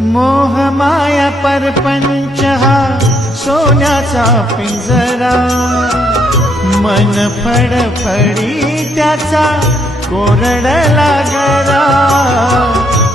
मोहमाया परपंच हा सोन्याचा पिंजरा. मन फडफडी त्याचा कोरडला गरा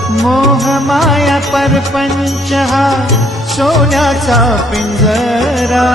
मोहमाया परपंच हा सोन्याचा पिंजरा.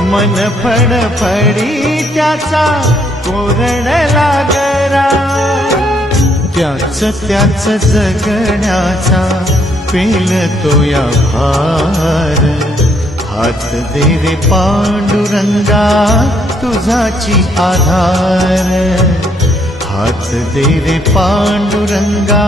मन फडफडी त्याचा कोरडला गरा त्याच त्याच जगण्याचा पेल तो या भार हात दे रे पांडुरंगा तुझाची आधार. हात दे रे पांडुरंगा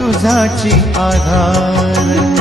तुझाची आधार.